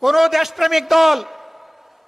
কোনো দেশপ্রেমিক দল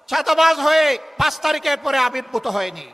ছাতাবাজ হয়ে পাঁচ তারিখের পরে আবির্ভূত হয়নি।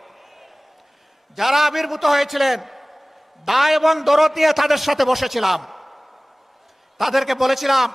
যারা আবির্ভূত হয়েছিলেন দায় এবং দরদ নিয়ে তাদের সাথে বসেছিলাম। তাদেরকে বলেছিলাম,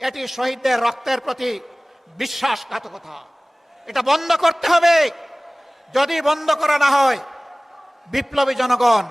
এটি শহীদদের রক্তের প্রতি বিশ্বাসঘাতকতা। এটা বন্ধ করতে হবে। যদি বন্ধ করা না হয়, বিপ্লবী জনগণ,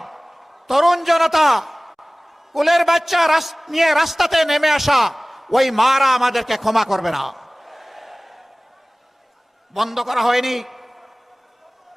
তরুণ জনতা, কুলের বাচ্চা নিয়ে রাস্তাতে নেমে আসা ওই মারা আমাদেরকে ক্ষমা করবে না। বন্ধ করা হয়নি।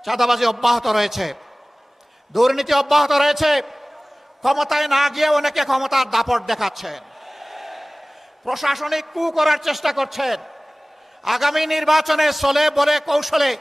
চাঁদাবাজি অব্যাহত রয়েছে। দুর্নীতি অব্যাহত রয়েছে। ক্ষমতায় না গিয়ে অনেকে ক্ষমতার দাপট দেখাচ্ছেন। প্রশাসনিক কু করার চেষ্টা করছেন। আগামী নির্বাচনে চলে বলে কৌশলে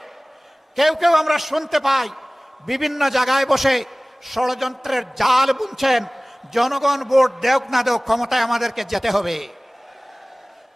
কেউ কেউ আমরা শুনতে পাই, বিভিন্ন জায়গায় বসে ষড়যন্ত্রের জাল বুনছেন। জনগণ ভোট দেওক না দেওক ক্ষমতায় আমাদেরকে যেতে হবে।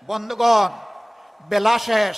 বন্ধুগণ, বেলা শেষ,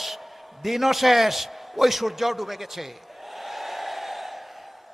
দিনও শেষ, ওই সূর্য ডুবে গেছে।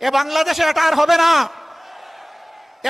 এ বাংলাদেশে এটা আর হবে না।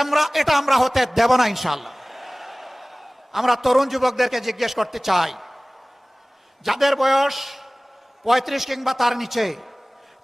আমরা, এটা আমরা হতে দেব না ইনশাল্লাহ আমরা তরুণ যুবকদেরকে জিজ্ঞেস করতে চাই, যাদের বয়স পঁয়ত্রিশ কিংবা তার নিচে,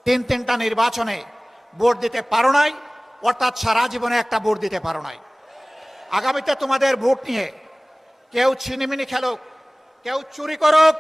তিন তিনটা নির্বাচনে ভোট দিতে পারো নাই, অর্থাৎ সারা জীবনে একটা ভোট দিতে পারো নাই। আগামীতে তোমাদের ভোট নিয়ে কেউ ছিনিমিনি খেলুক কেউ চুরি করুক,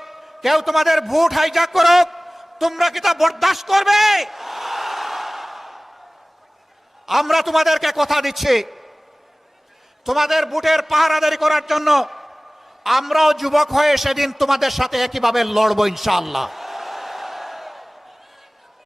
কেউ তোমাদের ভোট হাইজাক করুক, তোমরা কি তা বরদাস্ত করবে? আমরা তোমাদেরকে কথা দিচ্ছি। তোমাদের বুটের পাহারাদারি করার জন্য আমরাও যুবক হয়ে সেদিন তোমাদের সাথে একইভাবে লড়বো ইনশাআল্লাহ।